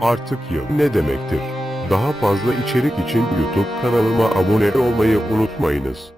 Artık yıl ne demektir? Daha fazla içerik için YouTube kanalıma abone olmayı unutmayınız.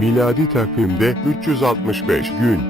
Miladi takvimde 365 gün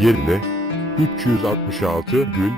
yerine 366 gün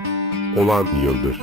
olan yıldır.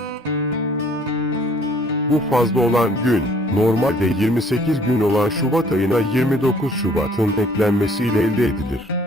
Bu fazla olan gün, normalde 28 gün olan Şubat ayına 29 Şubat'ın eklenmesiyle elde edilir.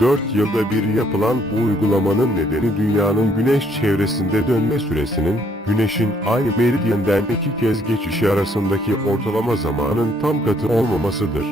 4 yılda bir yapılan bu uygulamanın nedeni dünyanın güneş çevresinde dönme süresinin, güneşin aynı meridyenden iki kez geçişi arasındaki ortalama zamanın tam katı olmamasıdır.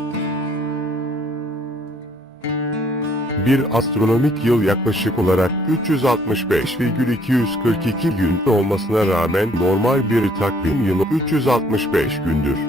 Bir astronomik yıl yaklaşık olarak 365,242 gün olmasına rağmen normal bir takvim yılı 365 gündür.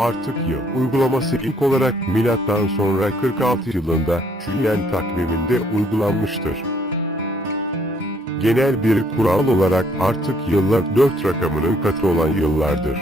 Artık yıl uygulaması ilk olarak milattan sonra 46 yılında Julian takviminde uygulanmıştır. Genel bir kural olarak artık yıllar 4 rakamının katı olan yıllardır.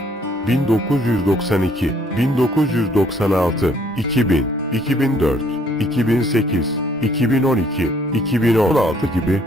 1992, 1996, 2000, 2004, 2008, 2012, 2016 gibi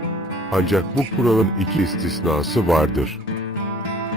ancak bu kuralın iki istisnası vardır.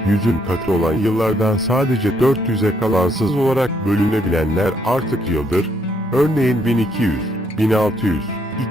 Yüzün katı olan yıllardan sadece 400'e kalansız olarak bölünebilenler artık yıldır. Örneğin 1200, 1600,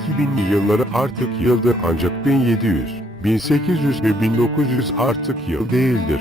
2000'li yılları artık yıldır ancak 1700, 1800 ve 1900 artık yıl değildir.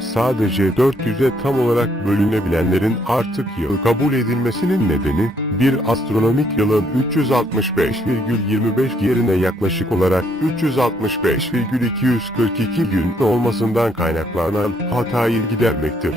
Sadece 400'e tam olarak bölünebilenlerin artık yıl kabul edilmesinin nedeni, bir astronomik yılın 365,25 yerine yaklaşık olarak 365,242 gün olmasından kaynaklanan hatayı gidermektir.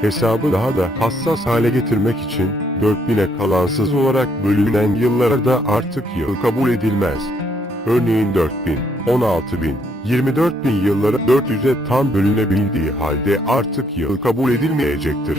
Hesabı daha da hassas hale getirmek için 4000'e kalansız olarak bölünen yıllarda artık yıl kabul edilmez. Örneğin 4000, 16000, 24000 yılları 400'e tam bölünebildiği halde artık yıl kabul edilmeyecektir.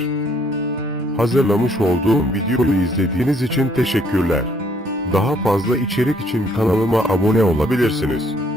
Hazırlamış olduğum videoyu izlediğiniz için teşekkürler. Daha fazla içerik için kanalıma abone olabilirsiniz.